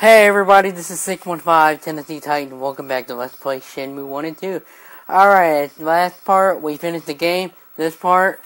Hey everybody, this is 615 Tennessee Titan. Welcome back to Let's Play Shenmue 1 and 2. Alright, last part, we finished the game. This part,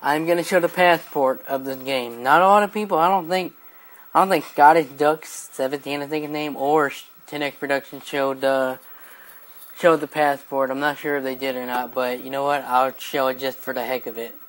I'm gonna show the passport of the game. Not a lot of people, I don't think, I don't think Scottish Ducks, 17 I think his name, or 10X Productions showed, uh, showed the passport. I'm not sure if they did or not, but you know what, I'll show it just for the heck of it.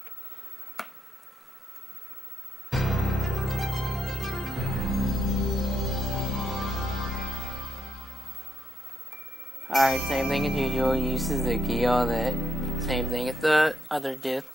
Alright, same thing as usual. Use Suzuki, all that. Same thing as the other disc.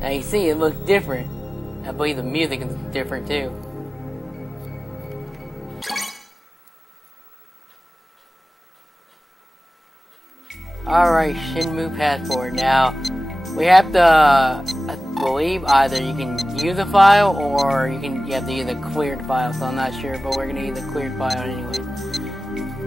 Now you see, it looks different. I believe the music is different too. Alright, Shenmue Passport. Now, we have to, I believe, either you can use a file or you can you have to use a cleared file, so I'm not sure, but we're to use a cleared file anyway.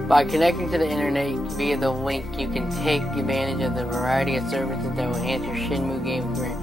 By connecting to the internet via the link, you can take advantage of the variety of services that will enhance your Shenmue game experience.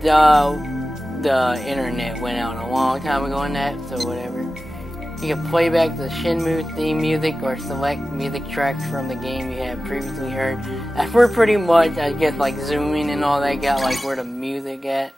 The, the internet went out a long time ago on that, so whatever. You can play back the Shenmue theme music or select music tracks from the game you have previously heard. We're pretty much, I guess, like zooming and all that, got like where the music at.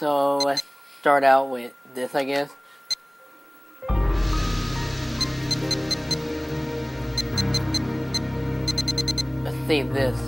So let's start out with this, I guess. This.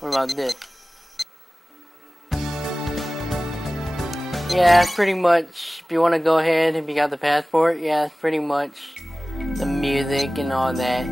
What about this? Yeah, pretty much, if you want to go ahead, if you got the passport, yeah, pretty much the music and all that.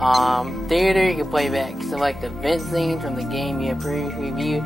Um, theater, you can play back, select event scenes from the game you have previously viewed,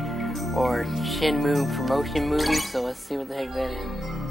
or Shenmue promotion movies, so let's see what the heck that is.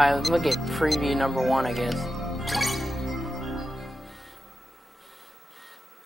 Alright, look at preview number one, I guess.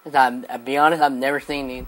i I'll uh, be honest, I've never seen these.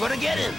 I'm gonna get him!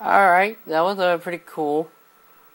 Alright, that was uh, pretty cool.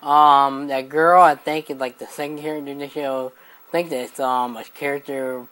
Um, that girl, I think, is like the second character in the show. I think that's um a character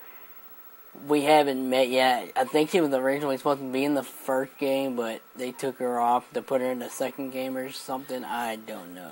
we haven't met yet. I think she was originally supposed to be in the first game, but they took her off to put her in the second game or something. I don't know.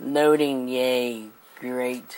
Loading, yay, great.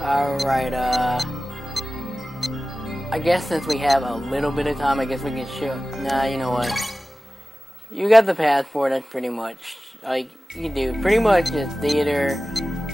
Alright, uh. I guess since we have a little bit of time, I guess we can show. Nah, you know what? You got the passport, that's pretty much like you do pretty much just theater.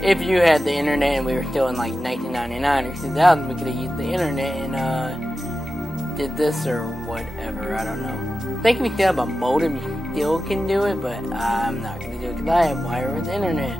If you had the internet and we were still in like 1999 or 2000, we could have used the internet and uh, did this or whatever. I don't know. I think we still have a modem. You still can do it, but I'm not gonna do it because I have wireless internet.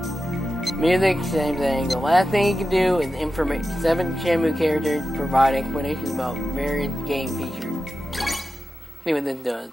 Music, same thing. The last thing you can do is information. Seven Shenmue characters provide explanations about various game features. See what this does.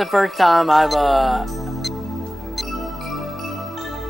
The first time I've uh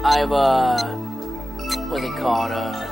I've, uh, what's it called, uh,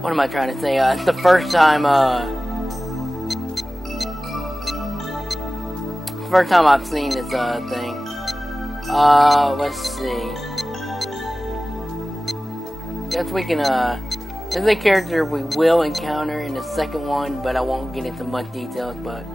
what am I trying to say, uh, it's the first time, uh, first time I've seen this, uh, thing. Uh, let's see. Guess we can, uh, this is a character we will encounter in the second one, but I won't get into much details, but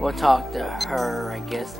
we'll talk to her, I guess.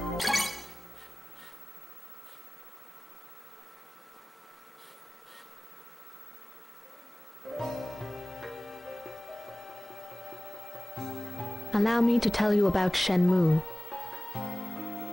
Allow me to tell you about Shenmue.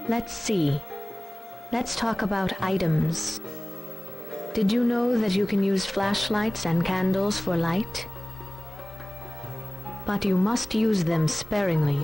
Let's see. Let's talk about items. Did you know that you can use flashlights and candles for light? But you must use them sparingly.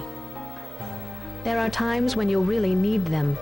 There are times when you really need them.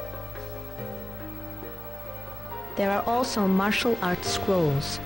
There are also martial arts scrolls.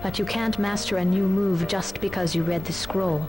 But you can't master a new move just because you read the scroll.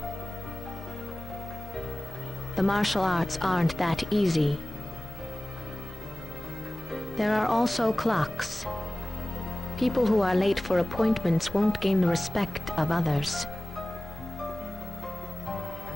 The martial arts aren't that easy. There are also clocks. People who are late for appointments won't gain the respect of others.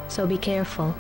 So be careful.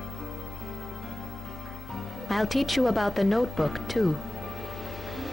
I'll teach you about the notebook, too.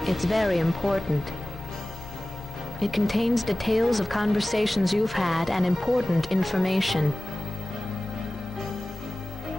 It's very important. It contains details of conversations you've had and important information.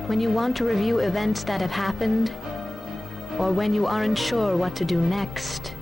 When you want to review events that have happened, or when you aren't sure what to do next,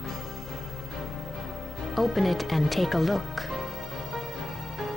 open it and take a look.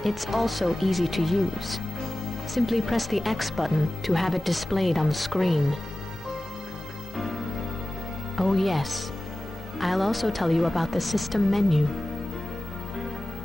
It's also easy to use. Simply press the X button to have it displayed on the screen. Oh yes, I'll also tell you about the system menu.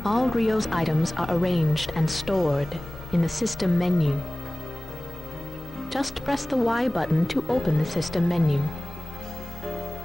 All Ryo's items are arranged and stored in the system menu. Just press the Y button to open the system menu.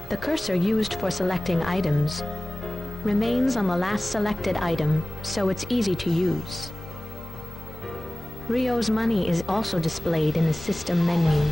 The cursor used for selecting items remains on the last selected item, so it's easy to use. Ryo's money is also displayed in the system menu.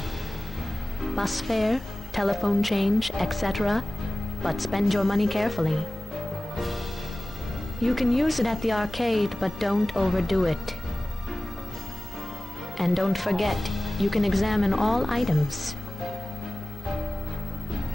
Bus fare, telephone change, etc., but spend your money carefully. You can use it at the arcade, but don't overdo it. And don't forget, you can examine all items.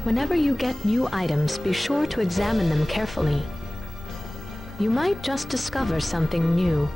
Whenever you get new items, be sure to examine them carefully. You might just discover something new.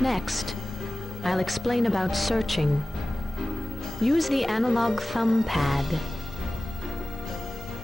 Next, I'll explain about searching. Use the analog thumb pad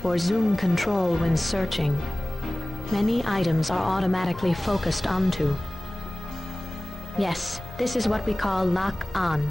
or zoom control when searching. Many items are automatically focused onto. Yes, this is what we call lock on.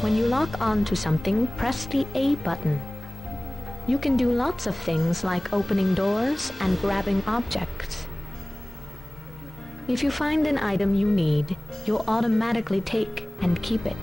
When you lock on to something, press the A button. You can do lots of things like opening doors and grabbing objects. If you find an item you need, you'll automatically take and keep it.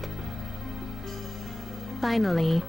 Finally,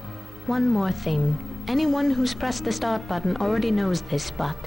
one more thing. Anyone who's pressed the start button already knows this, but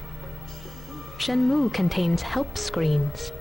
Shenmue contains help screens.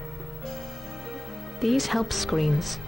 These help screens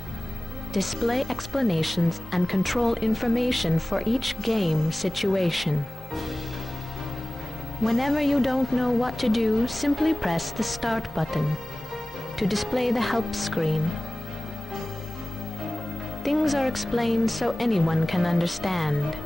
display explanations and control information for each game situation. Whenever you don't know what to do, simply press the Start button to display the help screen. Things are explained so anyone can understand.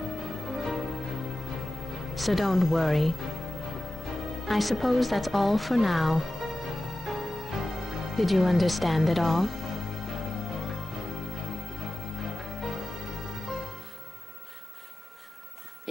So don't worry. I suppose that's all for now. Did you understand it all?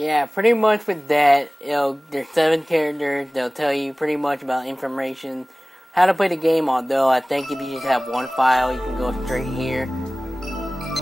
Yeah, pretty much with that, you know, there's seven characters. They'll tell you pretty much about information, how to play the game. Although I think if you just have one file, you can go straight here.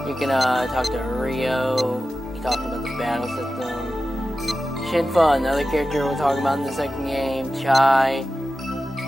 You can uh, talk to Ryo. He talked about the battle system. Shenhua, another character we'll talk about in the second game. Chai.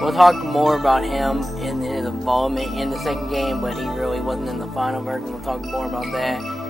We'll talk more about him in his involvement in the second game, but he really wasn't in the final version. We'll talk more about that.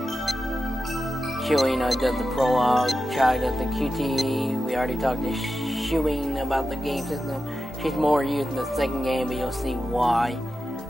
Shuina does the prologue, Chai does the QT. We already talked to Shuin about the game system. She's more used in the second game, but you'll see why.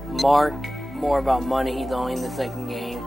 Mark, more about money. He's only in the second game.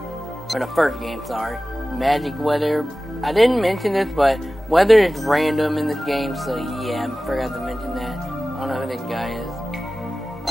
Or the first game, sorry. Magic Weather. I didn't mention this, but weather is random in this game, so yeah, I forgot to mention that. I don't know who this guy is.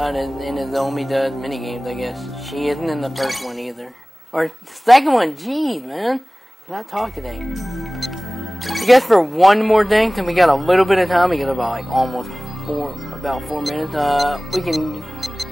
Uh, and, Nozomi does mini games, I guess. She isn't in the first one either. Or the second one, jeez, man. Not talk today. I guess for one more thing, since we got a little bit of time, we got about like almost four, about four minutes. Uh, we can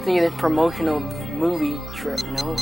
see this promotional movie trip. No,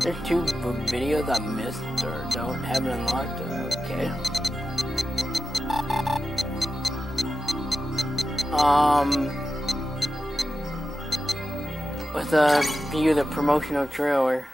there's two videos I missed or don't have it unlocked. Okay. Um, let's uh view the promotional trailer.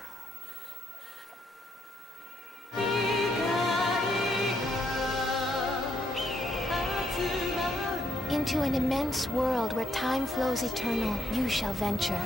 Into an immense world where time flows eternal, you shall venture.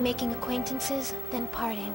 Making acquaintances, then parting.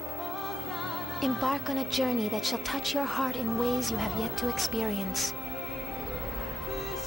Embark on a journey that shall touch your heart in ways you have yet to experience.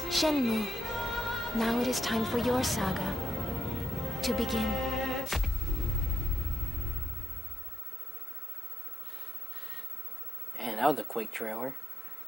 Shenmue, now it is time for your saga to begin. And that was a quick trailer.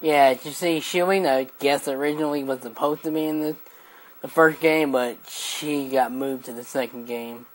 Yeah, you see, Shewing, I guess originally was supposed to be in the, the first game, but she got moved to the second game.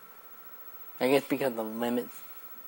I guess because of the limits.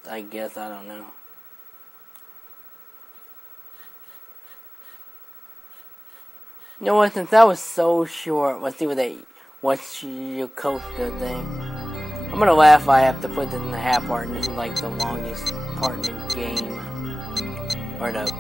I guess, I don't know. You know what, since that was so short, let's see what they, what's your Yokosuka thing. I'm gonna laugh if I have to put this in the half part and this is like the longest part in the game. Or the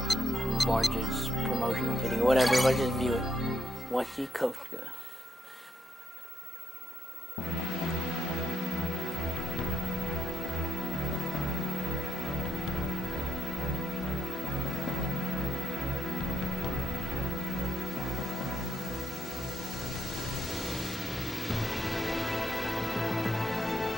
largest promotional video, whatever, let's just view it. What's Yokosuka? Now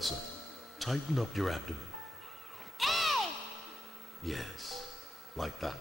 listen. Tighten up your abdomen. Yes, like that.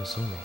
Azumi.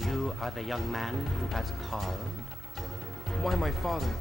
You are the young man who has called? Why my father?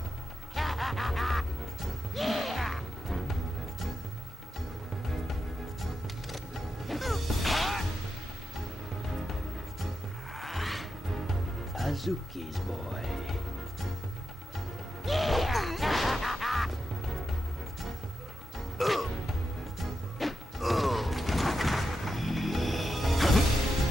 Hazuki's boy.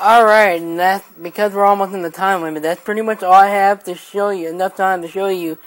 Alright, and that's because we're almost in the time limit. That's pretty much all I have to show you. Enough time to show you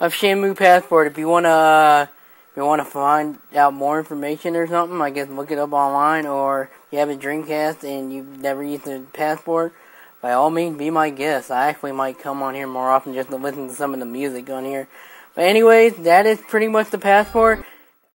of Shenmue Passport. If you wanna, if you wanna find out more information or something, I guess look it up online. Or you have a Dreamcast and you've never used the Passport, by all means, be my guest. I actually might come on here more often just to listen to some of the music on here. But anyways, that is pretty much the Passport.